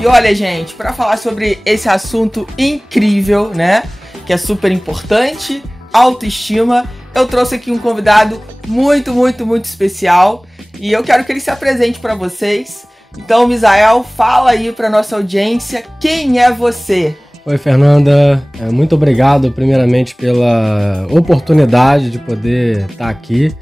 E olha, gente, para falar sobre esse assunto incrível, né, que é super importante, autoestima, eu trouxe aqui um convidado muito, muito, muito especial e eu quero que ele se apresente para vocês. Então, Misael, fala aí para nossa audiência quem é você. Oi, Fernanda. É, muito obrigado, primeiramente, pela oportunidade de poder estar aqui.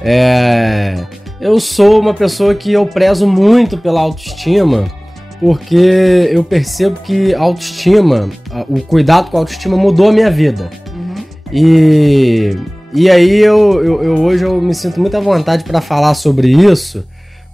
É... Eu sou uma pessoa que eu prezo muito pela autoestima porque eu percebo que a autoestima, o cuidado com a autoestima mudou a minha vida. Uhum. E, e aí eu, eu, eu, hoje eu me sinto muito à vontade para falar sobre isso,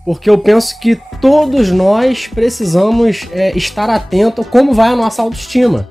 porque eu penso que todos nós precisamos é, estar atento a como vai a nossa autoestima.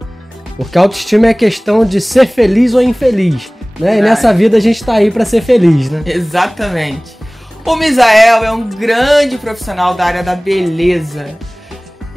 Porque a autoestima é questão de ser feliz ou infeliz. Né? E nessa vida a gente está aí para ser feliz, né? Exatamente. O Misael é um grande profissional da área da beleza.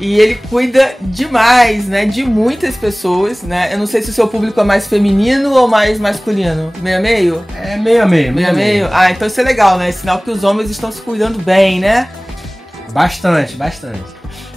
E ele cuida demais, né, de muitas pessoas, né? Eu não sei se o seu público é mais feminino ou mais masculino. Meio a meio? É meio a meio, meio a meio. Ah, então isso é legal, né? Sinal que os homens estão se cuidando bem, né? Bastante, bastante.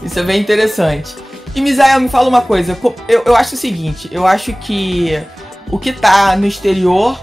Isso é bem interessante. E Misael, me fala uma coisa. Eu, eu acho o seguinte, eu acho que o que tá no exterior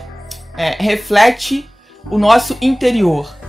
é, reflete o nosso interior.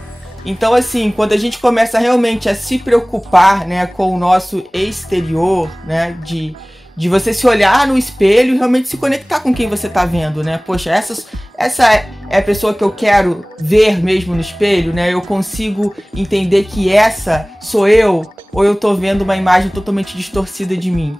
Então, assim, quando a gente começa realmente a se preocupar, né, com o nosso exterior, né, de, de você se olhar no espelho e realmente se conectar com quem você está vendo, né? Poxa, essa, essa é a pessoa que eu quero ver mesmo no espelho, né? Eu consigo entender que essa sou eu ou eu estou vendo uma imagem totalmente distorcida de mim.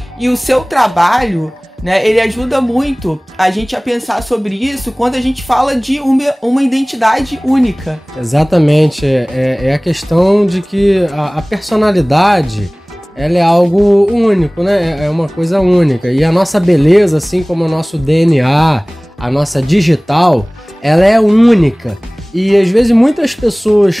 E o seu trabalho né? Ele ajuda muito a gente a pensar sobre isso quando a gente fala de uma, uma identidade única. Exatamente. É, é a questão de que a, a personalidade ela é algo único, né? É, é uma coisa única. E a nossa beleza, assim como o nosso DNA, a nossa digital, ela é única. E às vezes muitas pessoas,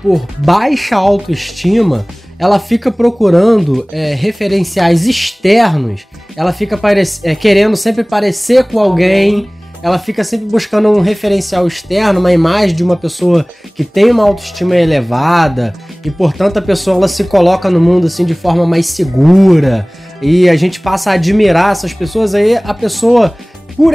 por baixa autoestima, ela fica procurando é, referenciais externos, ela fica é, querendo sempre parecer com alguém, ela fica sempre buscando um referencial externo, uma imagem de uma pessoa que tem uma autoestima elevada e, portanto, a pessoa ela se coloca no mundo assim de forma mais segura e a gente passa a admirar essas pessoas. Aí a pessoa, por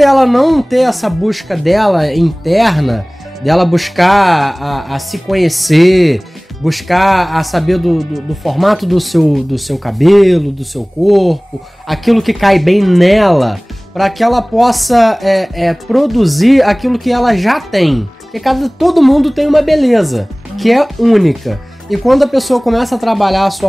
ela não ter essa busca dela interna, dela buscar a, a se conhecer, buscar a saber do, do, do, formato do seu, do seu cabelo, do seu corpo, aquilo que cai bem nela, para que ela possa é, é, produzir aquilo que ela já tem. Porque cada, todo mundo tem uma beleza que é única. E quando a pessoa começa a trabalhar a sua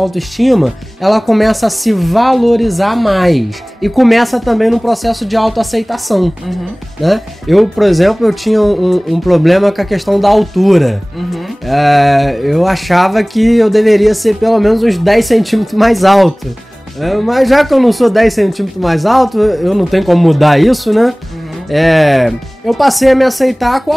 autoestima, ela começa a se valorizar mais. E começa também no processo de autoaceitação. Uhum. Né? Eu, por exemplo, eu tinha um, um, problema com a questão da altura. Uhum. É, eu achava que eu deveria ser pelo menos uns 10 centímetros mais alto. É, mas já que eu não sou 10 centímetros mais alto, eu não tenho como mudar isso, né? Uhum. É, eu passei a me aceitar com a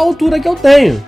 altura que eu tenho.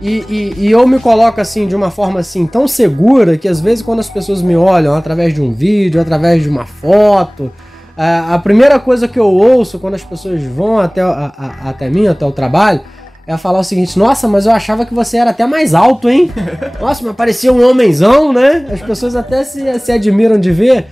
E, e, e, eu me coloco assim de uma forma assim tão segura que às vezes quando as pessoas me olham através de um vídeo, através de uma foto, a, a primeira coisa que eu ouço quando as pessoas vão até, a, a, até mim, até o trabalho, é falar o seguinte: Nossa, mas eu achava que você era até mais alto, hein? Nossa, mas parecia um homenzão, né? As pessoas até se, se admiram de ver,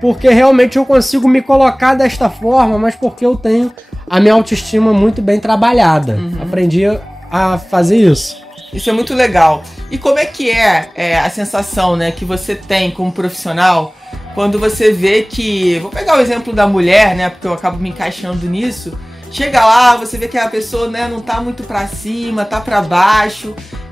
porque realmente eu consigo me colocar desta forma, mas porque eu tenho a minha autoestima muito bem trabalhada. Uhum. Aprendi a fazer isso. Isso é muito legal. E como é que é, é, a sensação né, que você tem como profissional quando você vê que. Vou pegar o exemplo da mulher, né? Porque eu acabo me encaixando nisso. Chega lá, você vê que a pessoa né, não tá muito pra cima, tá pra baixo.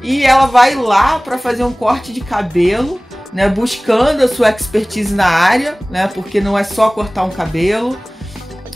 E ela vai lá para fazer um corte de cabelo, né? Buscando a sua expertise na área, né? Porque não é só cortar um cabelo.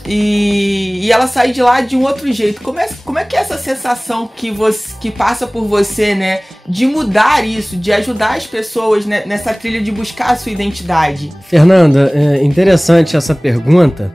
E, e, ela sai de lá de um outro jeito. Como é, como é que é essa sensação que, você, que passa por você, né? De mudar isso, de ajudar as pessoas né, nessa trilha de buscar a sua identidade? Fernanda, é interessante essa pergunta.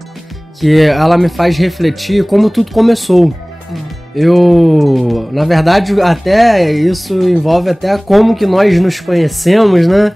que ela me faz refletir como tudo começou. Hum. Eu, na verdade, até isso envolve até como que nós nos conhecemos, né?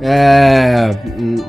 É,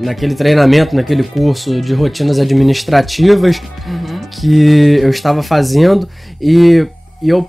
naquele treinamento, naquele curso de rotinas administrativas uhum. que eu estava fazendo e, e eu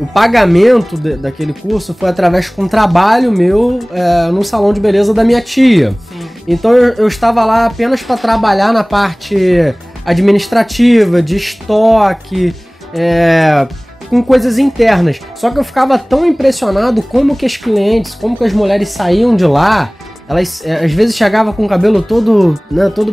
o pagamento de, daquele curso foi através de um trabalho meu é, no salão de beleza da minha tia. Sim. Então eu, eu, estava lá apenas para trabalhar na parte administrativa, de estoque, é, com coisas internas. Só que eu ficava tão impressionado como que as clientes, como que as mulheres saíam de lá. Elas é, às vezes chegavam com o cabelo todo, né, todo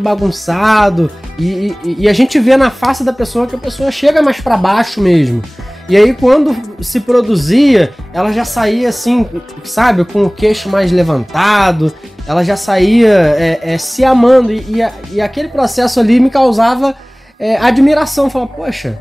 bagunçado e, e, e a gente vê na face da pessoa que a pessoa chega mais para baixo mesmo. E aí, quando se produzia, ela já saía assim, sabe, com o queixo mais levantado, ela já saía é, é, se amando. E, e, e, aquele processo ali me causava é, admiração. Falava, poxa,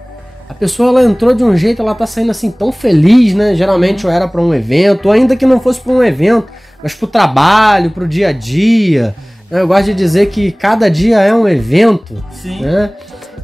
a pessoa ela entrou de um jeito, ela tá saindo assim tão feliz, né? Geralmente eu era para um evento, ainda que não fosse para um evento, mas pro trabalho, pro dia a dia. Eu gosto de dizer que cada dia é um evento. Sim. Né?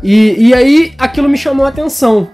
E, e aí aquilo me chamou a atenção.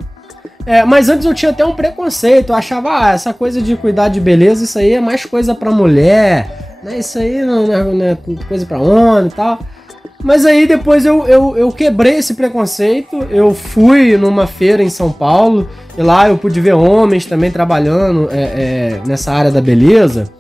É, mas antes eu tinha até um preconceito. Eu achava, ah, essa coisa de cuidar de beleza, isso aí é mais coisa pra mulher. Né? Isso aí não, não, é, não é coisa pra homem e tal. Mas aí depois eu, eu, eu quebrei esse preconceito. Eu fui numa feira em São Paulo. E lá eu pude ver homens também trabalhando é, é, nessa área da beleza.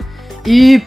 E,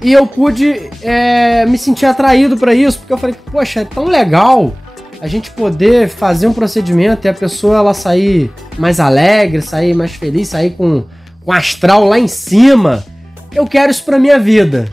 e eu pude é, me sentir atraído para isso. Porque eu falei, poxa, é tão legal a gente poder fazer um procedimento e a pessoa ela sair mais alegre, sair mais feliz, sair com, com astral lá em cima. Eu quero isso pra minha vida.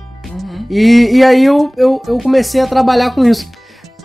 E, e aí eu, eu, eu, comecei a trabalhar com isso.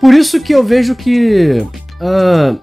Por isso que eu vejo que uh,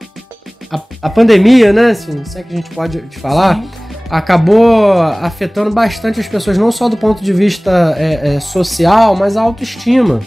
a, a pandemia, né? Se, se é que a gente pode te falar. Sim. Acabou afetando bastante as pessoas, não só do ponto de vista é, é, social, mas a autoestima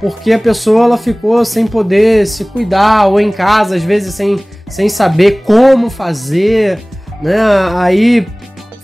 porque a pessoa ela ficou sem poder se cuidar ou em casa às vezes sem, sem saber como fazer, né? Aí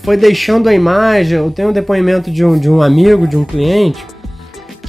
foi deixando a imagem. Eu tenho um depoimento de um, de um amigo, de um cliente,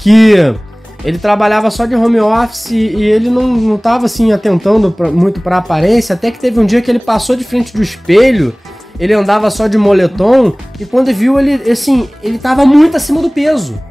que ele trabalhava só de home office e ele não, não tava assim atentando pra, muito para aparência, até que teve um dia que ele passou de frente do espelho, ele andava só de moletom e quando viu ele assim, ele tava muito acima do peso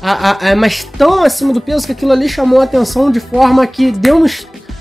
a, a, a, mas tão acima do peso que aquilo ali chamou a atenção de forma que deu um,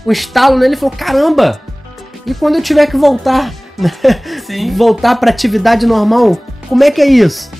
um estalo nele e falou: caramba! E quando eu tiver que voltar, né? voltar para atividade normal, como é que é isso?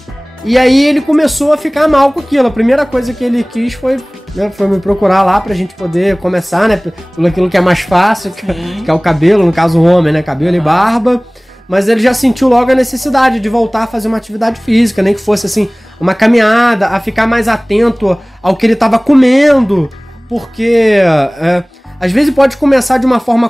E aí ele começou a ficar mal com aquilo. A primeira coisa que ele quis foi, né, foi me procurar lá pra gente poder começar, né? Pelo aquilo que é mais fácil, que, que, é o cabelo, no caso o homem, né? Cabelo e barba. Mas ele já sentiu logo a necessidade de voltar a fazer uma atividade física, nem que fosse assim, uma caminhada, a ficar mais atento ao que ele estava comendo, porque é, às vezes pode começar de uma forma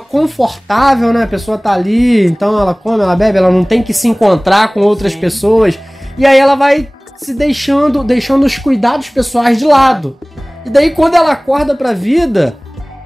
confortável, né? A pessoa tá ali, então ela come, ela bebe, ela não tem que se encontrar com outras Sim. pessoas, e aí ela vai se deixando, deixando os cuidados pessoais de lado. E daí quando ela acorda pra vida,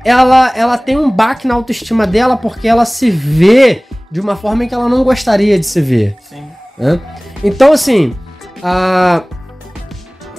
ela, ela tem um baque na autoestima dela porque ela se vê de uma forma em que ela não gostaria de se ver. Sim. Né? Então, assim, a...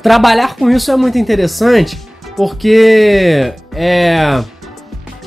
trabalhar com isso é muito interessante porque é...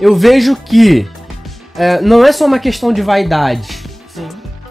eu vejo que é, não é só uma questão de vaidade. Sim.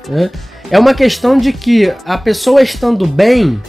Né? É uma questão de que a pessoa estando bem,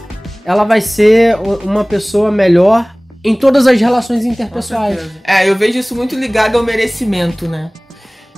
ela vai ser uma pessoa melhor em todas as relações interpessoais. É, eu vejo isso muito ligado ao merecimento, né?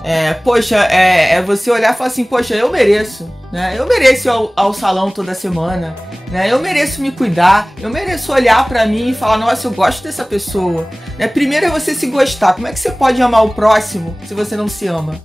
É, poxa, é, é, você olhar e falar assim, poxa, eu mereço, né? Eu mereço ir ao, ao, salão toda semana, né? Eu mereço me cuidar, eu mereço olhar para mim e falar, nossa, eu gosto dessa pessoa. Né? Primeiro é você se gostar. Como é que você pode amar o próximo se você não se ama?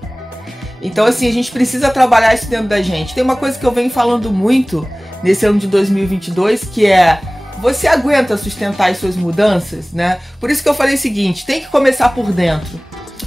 Então, assim, a gente precisa trabalhar isso dentro da gente. Tem uma coisa que eu venho falando muito nesse ano de 2022, que é você aguenta sustentar as suas mudanças, né? Por isso que eu falei o seguinte, tem que começar por dentro.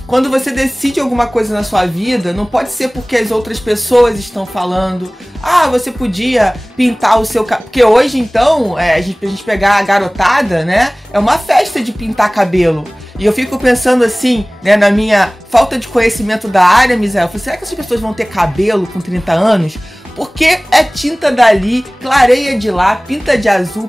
Quando você decide alguma coisa na sua vida, não pode ser porque as outras pessoas estão falando. Ah, você podia pintar o seu cabelo. Porque hoje, então, é, a, gente, a gente pegar a garotada, né? É uma festa de pintar cabelo. E eu fico pensando assim, né, na minha falta de conhecimento da área, Misael. Será que essas pessoas vão ter cabelo com 30 anos? Porque é tinta dali, clareia de lá, pinta de azul,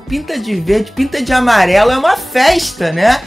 pinta de verde, pinta de amarelo, é uma festa, né?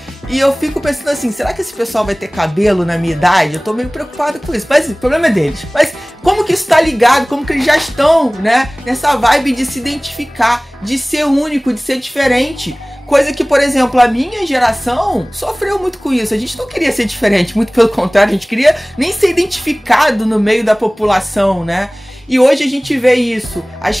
E eu fico pensando assim, será que esse pessoal vai ter cabelo na minha idade? Eu tô meio preocupado com isso. Mas o problema é deles. Mas como que isso tá ligado? Como que eles já estão, né? Nessa vibe de se identificar, de ser único, de ser diferente. Coisa que, por exemplo, a minha geração sofreu muito com isso. A gente não queria ser diferente, muito pelo contrário, a gente queria nem ser identificado no meio da população, né? E hoje a gente vê isso, as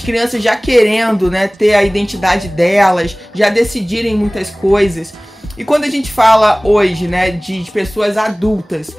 crianças já querendo, né, ter a identidade delas, já decidirem muitas coisas. E quando a gente fala hoje, né, de, de pessoas adultas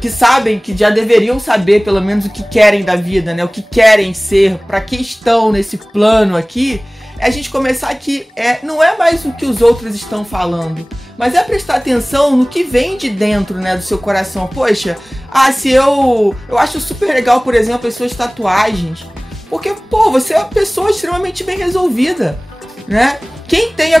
que sabem que já deveriam saber pelo menos o que querem da vida, né, o que querem ser, para que estão nesse plano aqui, é a gente começar que é, não é mais o que os outros estão falando, mas é prestar atenção no que vem de dentro, né, do seu coração. Poxa, ah, se eu eu acho super legal, por exemplo, as suas tatuagens, porque pô, você é uma pessoa extremamente bem resolvida, né? Quem tem a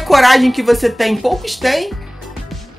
coragem que você tem, poucos têm.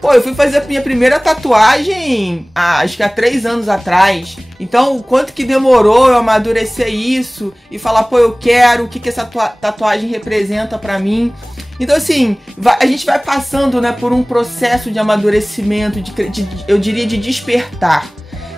Pô, eu fui fazer a minha primeira tatuagem há, acho que há três anos atrás. Então, quanto que demorou eu amadurecer isso e falar, pô, eu quero, o que, que essa tatuagem representa para mim. Então, assim, a gente vai passando né, por um processo de amadurecimento, de, de, eu diria de despertar.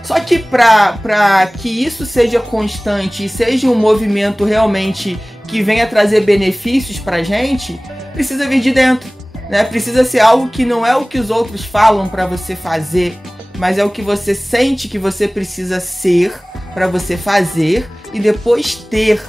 Só que para que isso seja constante e seja um movimento realmente que venha trazer benefícios pra gente, precisa vir de dentro. Né? Precisa ser algo que não é o que os outros falam para você fazer, mas é o que você sente que você precisa ser para você fazer e depois ter.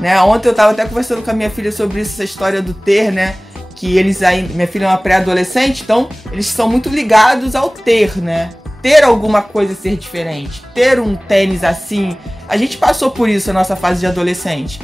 Né? Ontem eu estava até conversando com a minha filha sobre isso, essa história do ter, né? Que eles ainda. Minha filha é uma pré-adolescente, então eles são muito ligados ao ter, né? Ter alguma coisa ser diferente, ter um tênis assim. A gente passou por isso na nossa fase de adolescente.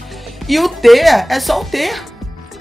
E o ter é só o ter.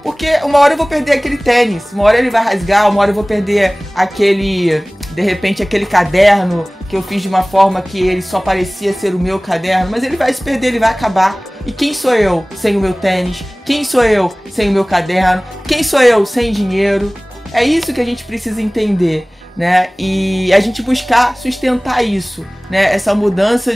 Porque uma hora eu vou perder aquele tênis, uma hora ele vai rasgar, uma hora eu vou perder aquele de repente aquele caderno que eu fiz de uma forma que ele só parecia ser o meu caderno, mas ele vai se perder, ele vai acabar. E quem sou eu sem o meu tênis? Quem sou eu sem o meu caderno? Quem sou eu sem dinheiro? É isso que a gente precisa entender, né? E a gente buscar sustentar isso, né? Essa mudança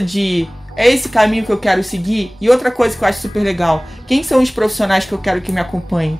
de é esse caminho que eu quero seguir. E outra coisa que eu acho super legal, quem são os profissionais que eu quero que me acompanhem?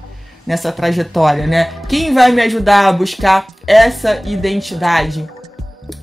nessa trajetória, né? Quem vai me ajudar a buscar essa identidade?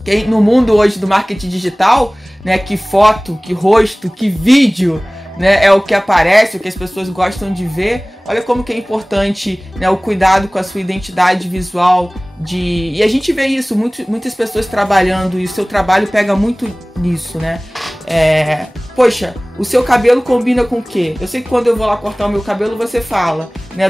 Quem, no mundo hoje do marketing digital, né? Que foto, que rosto, que vídeo, né? É o que aparece, o que as pessoas gostam de ver. Olha como que é importante né, o cuidado com a sua identidade visual. De... E a gente vê isso, muito, muitas pessoas trabalhando e o seu trabalho pega muito nisso, né? É, poxa, o seu cabelo combina com o quê? Eu sei que quando eu vou lá cortar o meu cabelo, você fala, né,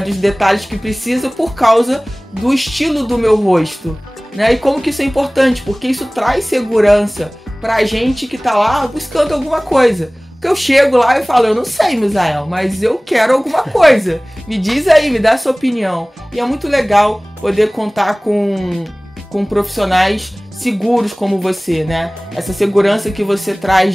dos detalhes que precisa por causa do estilo do meu rosto, né? E como que isso é importante? Porque isso traz segurança pra gente que tá lá buscando alguma coisa. Porque eu chego lá e falo, eu não sei, Misael, mas eu quero alguma coisa. Me diz aí, me dá a sua opinião. E é muito legal poder contar com, com profissionais seguros como você, né? Essa segurança que você traz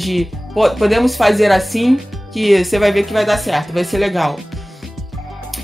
de podemos fazer assim que você vai ver que vai dar certo, vai ser legal.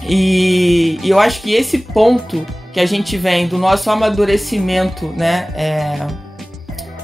E, e eu acho que esse ponto que a gente vem do nosso amadurecimento, né, é,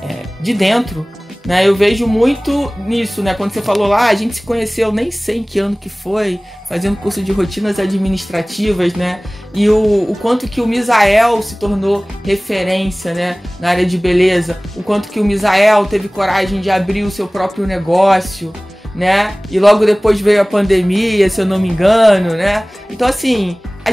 é, de dentro, né? Eu vejo muito nisso, né? Quando você falou lá, a gente se conheceu, nem sei em que ano que foi, fazendo curso de rotinas administrativas, né? E o, o quanto que o Misael se tornou referência, né? Na área de beleza, o quanto que o Misael teve coragem de abrir o seu próprio negócio, né? E logo depois veio a pandemia, se eu não me engano, né? Então, assim, a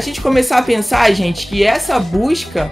gente começar a pensar, gente, que essa busca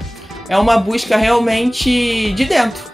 é uma busca realmente de dentro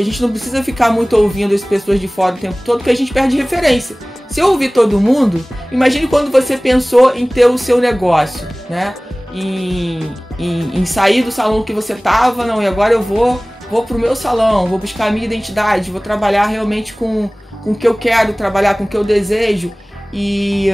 que a gente não precisa ficar muito ouvindo as pessoas de fora o tempo todo, porque a gente perde referência. Se eu ouvir todo mundo, imagine quando você pensou em ter o seu negócio, né? Em, em, em sair do salão que você tava, não, e agora eu vou vou pro meu salão, vou buscar a minha identidade, vou trabalhar realmente com, com o que eu quero trabalhar, com o que eu desejo. E,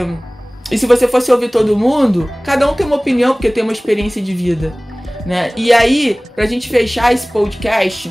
e se você fosse ouvir todo mundo, cada um tem uma opinião, porque tem uma experiência de vida. Né? E aí, pra gente fechar esse podcast,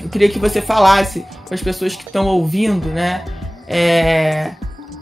eu queria que você falasse com as pessoas que estão ouvindo, né? É,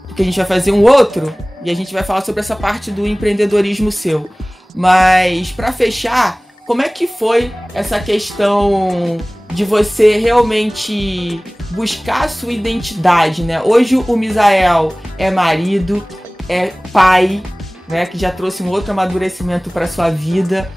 porque a gente vai fazer um outro e a gente vai falar sobre essa parte do empreendedorismo seu. Mas para fechar, como é que foi essa questão de você realmente buscar a sua identidade, né? Hoje o Misael é marido, é pai, né, que já trouxe um outro amadurecimento para sua vida.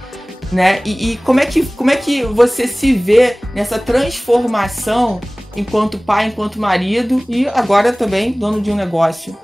Né? E, e, como, é que, como é que você se vê nessa transformação enquanto pai, enquanto marido e agora também dono de um negócio?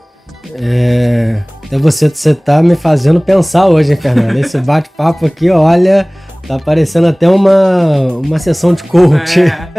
É, então você, você tá me fazendo pensar hoje, hein, Fernando? Esse bate-papo aqui, olha, tá parecendo até uma, uma sessão de coach. É.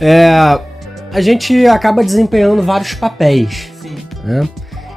é, a gente acaba desempenhando vários papéis. Sim. Né?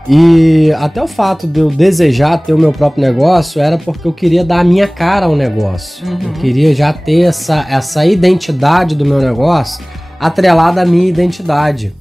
E até o fato de eu desejar ter o meu próprio negócio era porque eu queria dar a minha cara ao negócio. Uhum. Eu queria já ter essa, essa identidade do meu negócio atrelada à minha identidade.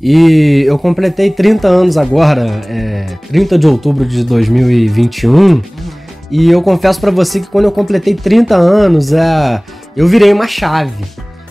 E eu completei 30 anos agora, é, 30 de outubro de 2021. Uhum. E eu confesso para você que quando eu completei 30 anos, é, eu virei uma chave,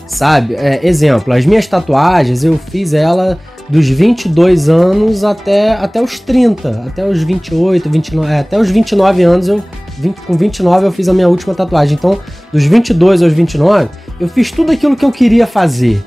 sabe? É, exemplo, as minhas tatuagens eu fiz ela dos 22 anos até, até os 30, até os 28, 29, é, até os 29 anos eu 20, com 29 eu fiz a minha última tatuagem. Então, dos 22 aos 29, eu fiz tudo aquilo que eu queria fazer,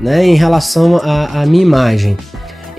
né, em relação à minha imagem.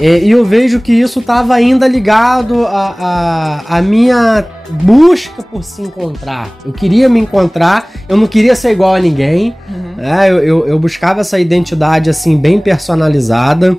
E eu vejo que isso estava ainda ligado à, à, à, minha busca por se encontrar. Eu queria me encontrar, eu não queria ser igual a ninguém. Uhum. Né? Eu, eu, eu buscava essa identidade assim bem personalizada.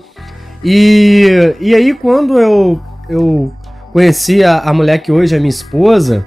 E, e aí, quando eu, eu conheci a, a mulher que hoje é minha esposa,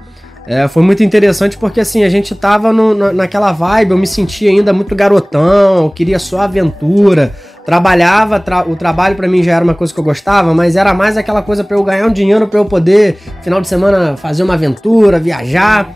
é, foi muito interessante porque assim, a gente tava no, na, naquela vibe, eu me sentia ainda muito garotão, eu queria só aventura, trabalhava, tra o trabalho para mim já era uma coisa que eu gostava, mas era mais aquela coisa para eu ganhar um dinheiro para eu poder, final de semana, fazer uma aventura, viajar.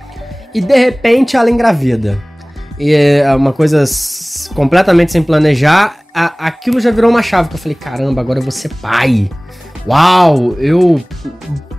E de repente ela engravida. E é uma coisa completamente sem planejar a, aquilo já virou uma chave que eu falei, caramba, agora eu vou ser pai. Uau, eu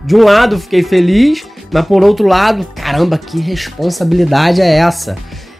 de um lado fiquei feliz, mas por outro lado, caramba, que responsabilidade é essa?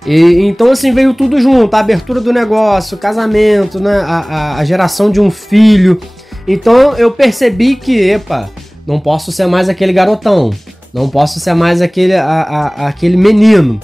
E, então, assim, veio tudo junto: a abertura do negócio, o casamento, né? A, a, a, geração de um filho. Então, eu percebi que, epa, não posso ser mais aquele garotão, não posso ser mais aquele, a, aquele menino.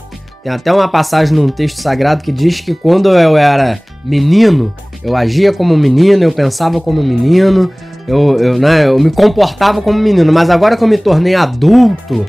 Tem até uma passagem num texto sagrado que diz que quando eu era menino, eu agia como menino, eu pensava como menino, eu, eu, né, eu me comportava como menino, mas agora que eu me tornei adulto,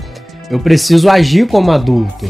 eu preciso agir como adulto.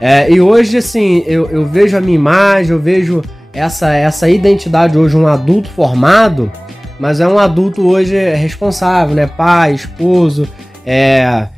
É, e hoje, assim, eu, eu vejo a minha imagem, eu vejo essa, essa identidade hoje, um adulto formado, mas é um adulto hoje responsável, né? Pai, esposo, é,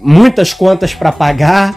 muitas contas para pagar,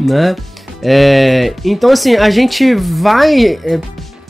uhum. né? É, então, assim, a gente vai é,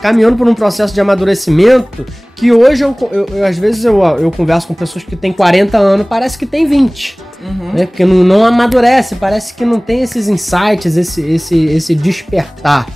caminhando por um processo de amadurecimento que hoje, eu, eu, eu, às vezes, eu, eu converso com pessoas que têm 40 anos, parece que tem 20. Uhum. Né? Porque não, não amadurece, parece que não tem esses insights, esse, esse, esse despertar.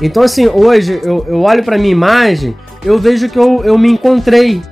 Então, assim, hoje eu, eu olho para minha imagem, eu vejo que eu, eu me encontrei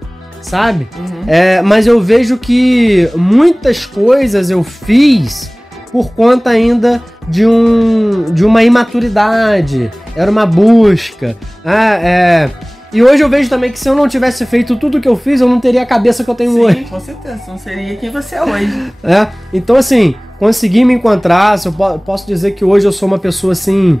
sabe? Uhum. É, mas eu vejo que muitas coisas eu fiz por conta ainda de, um, de uma imaturidade, era uma busca. Ah, é, e hoje eu vejo também que se eu não tivesse feito tudo o que eu fiz, eu não teria a cabeça que eu tenho Sim, hoje. com certeza, não seria quem você é hoje. É, então assim, consegui me encontrar, eu posso dizer que hoje eu sou uma pessoa assim,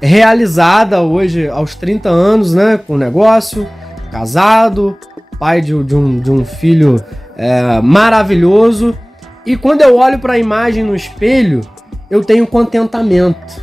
realizada hoje aos 30 anos, né, com negócio, casado, pai de, de, um, de um filho é, maravilhoso. E quando eu olho para a imagem no espelho, eu tenho contentamento.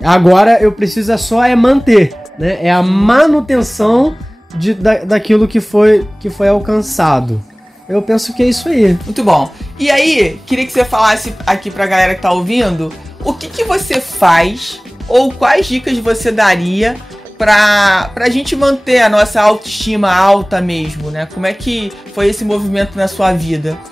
Agora eu preciso é só é manter, né? É a manutenção de, da, daquilo que foi, que foi alcançado. Eu penso que é isso aí. Muito bom. E aí, queria que você falasse aqui pra galera que tá ouvindo, o que, que você faz ou quais dicas você daria pra, pra gente manter a nossa autoestima alta mesmo, né? Como é que foi esse movimento na sua vida?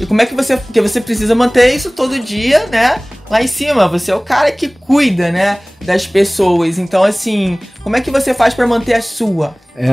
E como é que você. Porque você precisa manter isso todo dia, né? Lá em cima, você é o cara que cuida, né? Das pessoas. Então, assim, como é que você faz para manter a sua? É,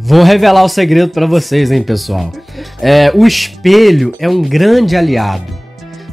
vou revelar o segredo para vocês, hein, pessoal. É, o espelho é um grande aliado.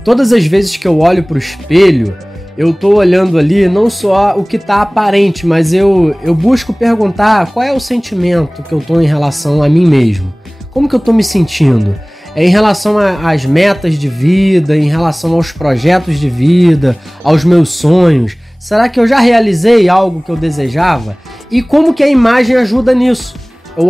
Todas as vezes que eu olho pro espelho, eu tô olhando ali não só o que tá aparente, mas eu, eu busco perguntar qual é o sentimento que eu tô em relação a mim mesmo. Como que eu tô me sentindo? É em relação às metas de vida, em relação aos projetos de vida, aos meus sonhos. Será que eu já realizei algo que eu desejava? E como que a imagem ajuda nisso? Eu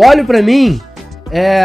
olho para mim, é,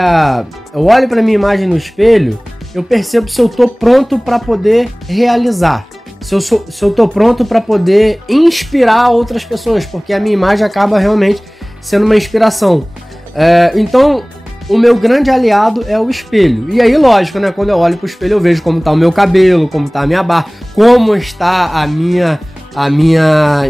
eu olho para minha imagem no espelho, eu percebo se eu tô pronto para poder realizar se eu, sou, se eu tô pronto para poder inspirar outras pessoas, porque a minha imagem acaba realmente sendo uma inspiração. É, então, o meu grande aliado é o espelho. E aí, lógico, né? Quando eu olho pro espelho, eu vejo como tá o meu cabelo, como tá a minha barba, como está a minha a minha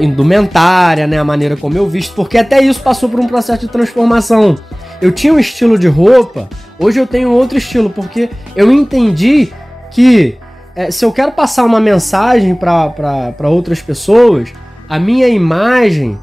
indumentária, né, a maneira como eu visto, porque até isso passou por um processo de transformação. Eu tinha um estilo de roupa, hoje eu tenho outro estilo, porque eu entendi que é, se eu quero passar uma mensagem para outras pessoas, a minha imagem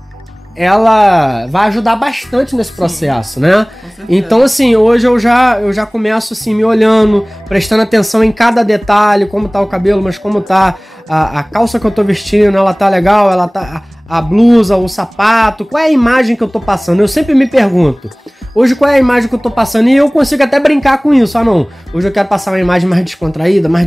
ela vai ajudar bastante nesse processo, Sim, né? Então assim, hoje eu já eu já começo assim me olhando, prestando atenção em cada detalhe, como tá o cabelo, mas como tá a, a calça que eu tô vestindo, ela tá legal, ela tá a, a blusa, o sapato, qual é a imagem que eu tô passando? Eu sempre me pergunto. Hoje qual é a imagem que eu tô passando? E eu consigo até brincar com isso. Ah, não. Hoje eu quero passar uma imagem mais descontraída, mais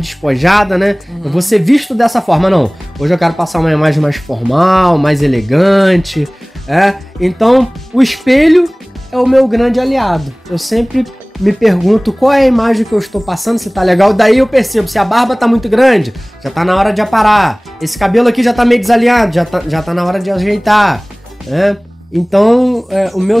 despojada, né? Uhum. Eu vou ser visto dessa forma, não. Hoje eu quero passar uma imagem mais formal, mais elegante. É, então o espelho é o meu grande aliado. Eu sempre me pergunto qual é a imagem que eu estou passando, se tá legal. Daí eu percebo se a barba tá muito grande, já tá na hora de aparar. Esse cabelo aqui já tá meio desalinhado, já tá, já tá na hora de ajeitar. Né? Então, é, o meu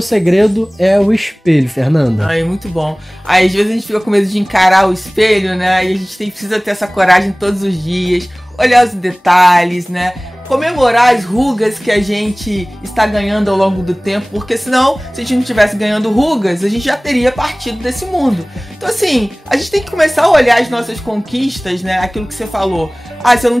segredo é o espelho, Fernanda. Ai, muito bom. Aí, às vezes a gente fica com medo de encarar o espelho, né? E a gente tem, precisa ter essa coragem todos os dias, olhar os detalhes, né? comemorar as rugas que a gente está ganhando ao longo do tempo, porque senão, se a gente não tivesse ganhando rugas, a gente já teria partido desse mundo. Então, assim, a gente tem que começar a olhar as nossas conquistas, né? Aquilo que você falou. Ah, se eu não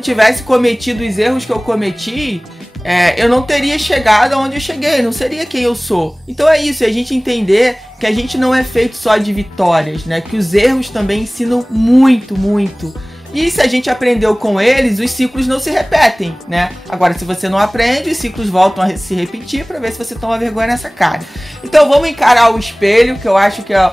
tivesse cometido os erros que eu cometi, é, eu não teria chegado aonde eu cheguei, não seria quem eu sou. Então é isso, é a gente entender que a gente não é feito só de vitórias, né? Que os erros também ensinam muito, muito. E se a gente aprendeu com eles, os ciclos não se repetem, né? Agora, se você não aprende, os ciclos voltam a se repetir para ver se você toma vergonha nessa cara. Então, vamos encarar o espelho, que eu acho que é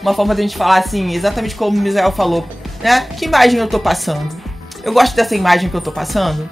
uma forma de a gente falar assim, exatamente como o Misael falou, né? Que imagem eu tô passando? Eu gosto dessa imagem que eu tô passando?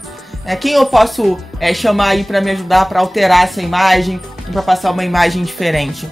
É, quem eu posso é, chamar aí para me ajudar para alterar essa imagem, para passar uma imagem diferente?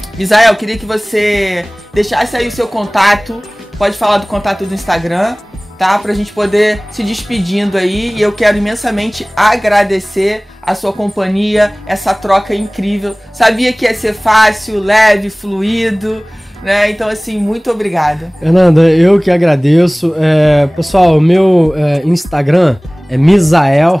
Misael, queria que você deixasse aí o seu contato. Pode falar do contato do Instagram tá? Pra gente poder se despedindo aí. E eu quero imensamente agradecer a sua companhia, essa troca incrível. Sabia que ia ser fácil, leve, fluido. Né? Então, assim, muito obrigada. Fernanda, eu que agradeço. É, pessoal, meu é, Instagram é Misael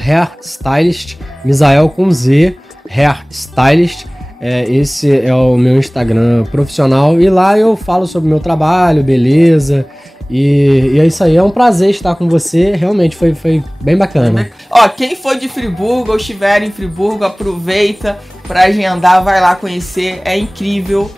Hair Stylist. Misael com Z, Hair Stylist. É, esse é o meu Instagram profissional e lá eu falo sobre o meu trabalho, beleza. E, e, é isso aí, é um prazer estar com você. Realmente foi, foi bem bacana. Ó, quem for de Friburgo ou estiver em Friburgo, aproveita para agendar, vai lá conhecer. É incrível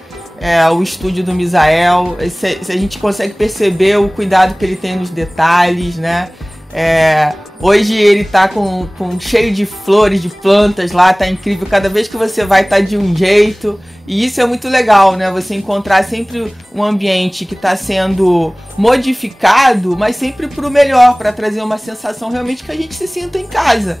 é, o estúdio do Misael. Se, se, a gente consegue perceber o cuidado que ele tem nos detalhes, né? É, hoje ele tá com, com cheio de flores, de plantas lá, tá incrível. Cada vez que você vai, tá de um jeito. E isso é muito legal, né? Você encontrar sempre um ambiente que está sendo modificado, mas sempre para o melhor, para trazer uma sensação realmente que a gente se sinta em casa,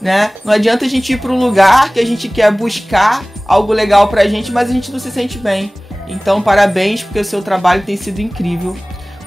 né? Não adianta a gente ir para um lugar que a gente quer buscar algo legal para a gente, mas a gente não se sente bem. Então, parabéns, porque o seu trabalho tem sido incrível.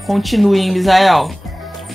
Continue, hein, Misael?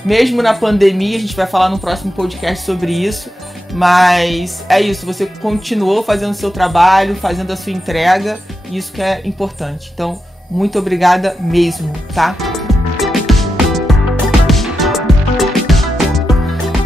Mesmo na pandemia, a gente vai falar no próximo podcast sobre isso. Mas é isso, você continuou fazendo o seu trabalho, fazendo a sua entrega, e isso que é importante. Então, muito obrigada mesmo, tá?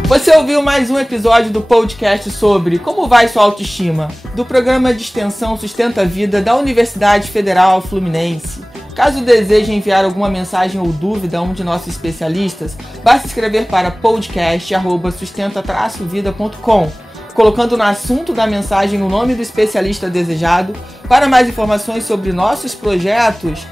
Você ouviu mais um episódio do podcast sobre como vai sua autoestima, do programa de extensão Sustenta a Vida da Universidade Federal Fluminense. Caso deseje enviar alguma mensagem ou dúvida a um de nossos especialistas, basta escrever para podcast@sustenta-vida.com, colocando no assunto da mensagem o nome do especialista desejado. Para mais informações sobre nossos projetos,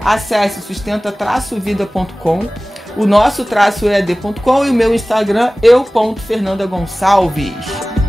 acesse sustenta-vida.com, o nosso traço ed.com e o meu Instagram eu.fernandagonçalves.